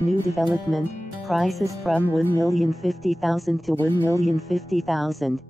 New development, prices from 1,050,000 to 1,050,000.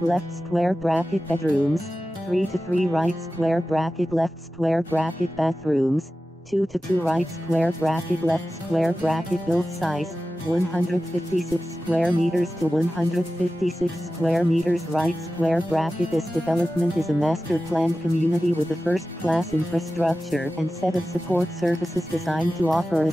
Left square bracket bedrooms, 3 to 3 right square bracket left square bracket bathrooms, 2 to 2 right square bracket left square bracket build size, 156 square meters to 156 square meters right square bracket This development is a master planned community with a first-class infrastructure and set of support services designed to offer a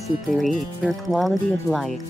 superior quality of life.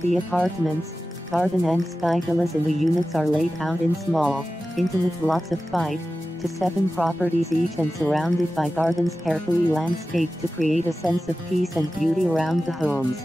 The apartments, garden and sky villas in the units are laid out in small, intimate blocks of 5 to 7 properties each and surrounded by gardens carefully landscaped to create a sense of peace and beauty around the homes.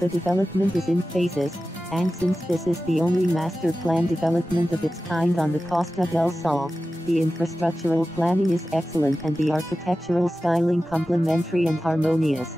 The development is in phases, and since this is the only master plan development of its kind on the Costa del Sol, the infrastructural planning is excellent and the architectural styling complementary and harmonious.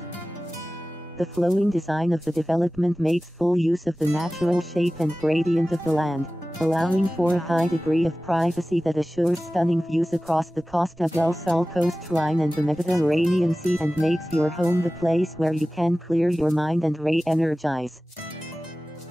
The flowing design of the development makes full use of the natural shape and gradient of the land, allowing for a high degree of privacy that assures stunning views across the Costa del Sol coastline and the Mediterranean Sea and makes your home the place where you can clear your mind and re-energize.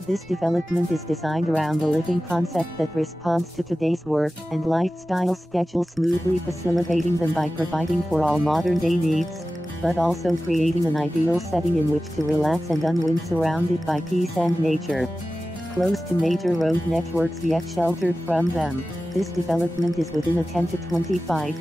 This development is designed around a living concept that responds to today's work and lifestyle schedule smoothly facilitating them by providing for all modern-day needs, but also creating an ideal setting in which to relax and unwind surrounded by peace and nature close to major road networks yet sheltered from them. This development is within a 10 to 25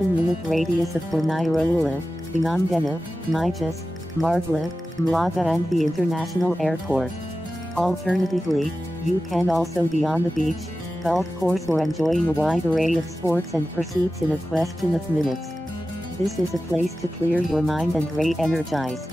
minute radius of Fuengirola, Benalmádena, Mijas, Marbella, Malaga and the international airport. Alternatively, you can also be on the beach, golf course or enjoying a wide array of sports and pursuits in a question of minutes. This is a place to clear your mind and re-energize.